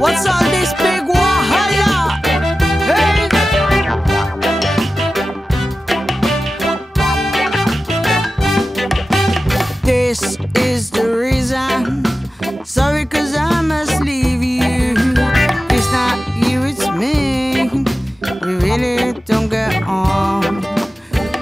What's all this big wahala? Hey! This is the reason. Sorry, cause I must leave you. It's not you, it's me. We really don't get on.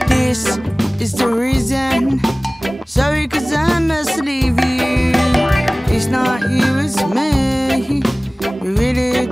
This is the reason. Sorry, cause I must leave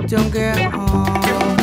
don't get on.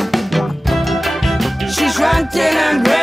She's ranting and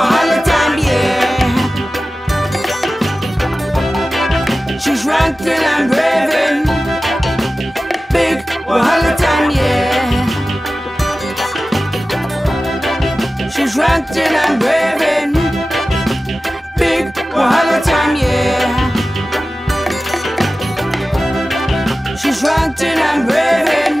Ranting and raving.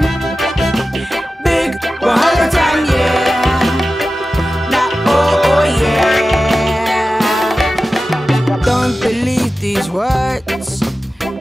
Big Wahala time, yeah. Now, oh, oh, yeah. Don't believe these words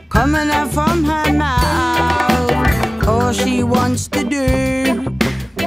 coming out from her mouth. All she wants to do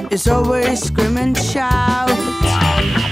is always scream and shout.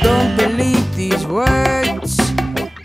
Don't believe these words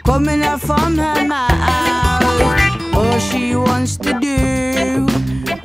coming out from her mouth.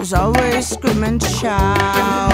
Is always scream and shout.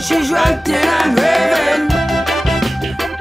She's ranting and raving.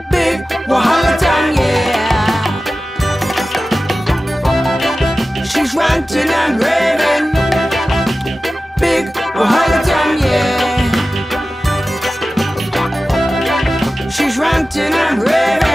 Big Wahala time, yeah. She's ranting and raving. Big Wahala time, yeah. She's ranting and raving.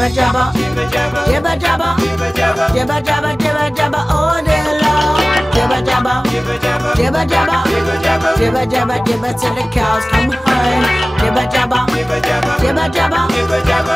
Jibba jabba, jibba jabba, jibba jabba, jibba jabba, all day long. Jibba jabba, jibba jabba, jibba jabba, jibba till the cows come home. Jibba jabba, jibba jabba,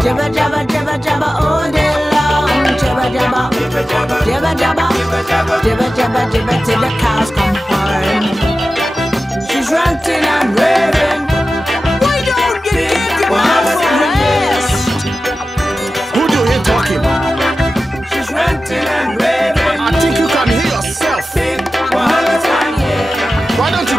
jibba jabba, jibba jabba, all day long. Jibba jabba, jibba jabba, jibba jabba, jibba till the cows come home. She's ranting and raving.